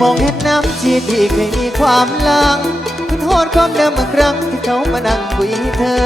มองเห็นน้ำชีที่เคยมีความลังคุณโทษความเดิมเมื่อครั้งที่เขามานั่งคุยเธอ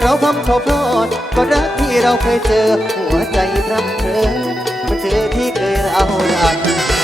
เราพำขอโทษก็รักที่เราเคยเจอ หัวใจพร่ำเธอมื่อเธอที่เคยเรารัก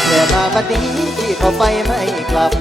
แต่มาบัดนี้ที่เขาไปไม่กลับ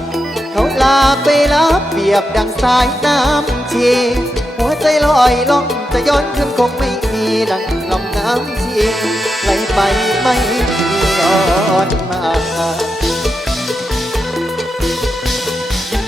เขาลาไปรับเปียบดังสายน้ำชีหัวใจลอยล่องจะย้อนขึ้นคงไม่มีดังลำน้ำชีไหลไปไม่มีย้อนมา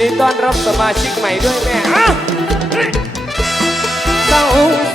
ดีต้อนรับสมาชิกใหม่ด้วยแม่อ้าวเจ้า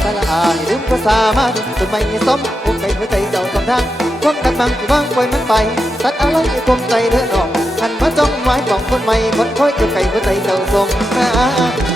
สลายลืมภาษามาสมัยสมคงใจหัวใจเจ้าสองทางความดังบังที่ว่างปล่อยมันไปสัตว์อะไรคมใจเธอหนอกหันมาจ้องไว้มองคนใหม่คนคอยเก็บไก่หัวใจเจ้าส่งมา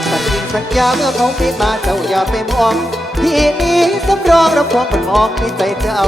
สัญญิงสัญญาเมื่อเขาปีมาเจ้าอย่าไปมองพี่นี้สำรองรับความมันมองในใจเจ้า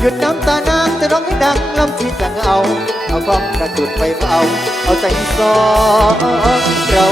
หยุดน้ำตานางจะร้องให้ดังลำที่จะเอา เอากล้องกระจุดไฟเฝ้าเอาใจสอเรา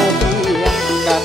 เพียงกัน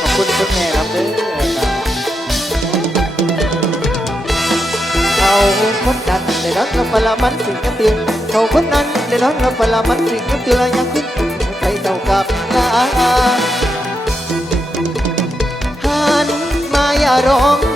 ขอบคุณคุณแม่ครับเด้อเขาคนนั้นได้รักเราพละมันสิ่งกันเตือเขาคนนั้นได้รักเราพละมันสิ่งกันเตือนยังขึ้นใจเจ้ากับลาหันมาอย่าร้อง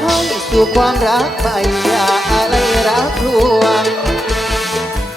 สู่ความรักไปอย่าอะไรรักลวง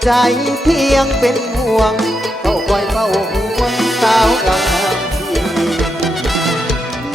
ใจเพียงเป็นห่วงเขาคอยเฝ้าห่วงสาวกลางที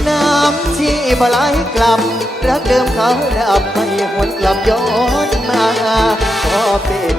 น้ำที่บไหลกลับ รักเดิมเขาดับให้หวนกลับย้อนมาก็เป็น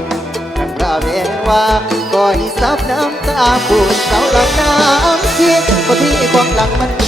กันราเวว่าก็ให้ซับน้ำตาปูดเสาหลังน้ำเทียนพอที่ความหลังมัน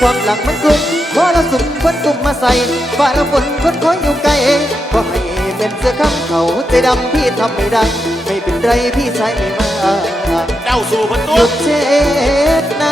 ความหลังมันกลุ่มพอเราสุ่มคนกลุ่มมาใส่ฝ่าละฝนคนคอยอยู่ไกลก็ให้เป็นเสื้อคำเขาใจดำพี่ทำไม่ได้ ไม่เป็นไรพี่ชายไม่มาเจ้าสู่ประหตูยุดเช็ดน้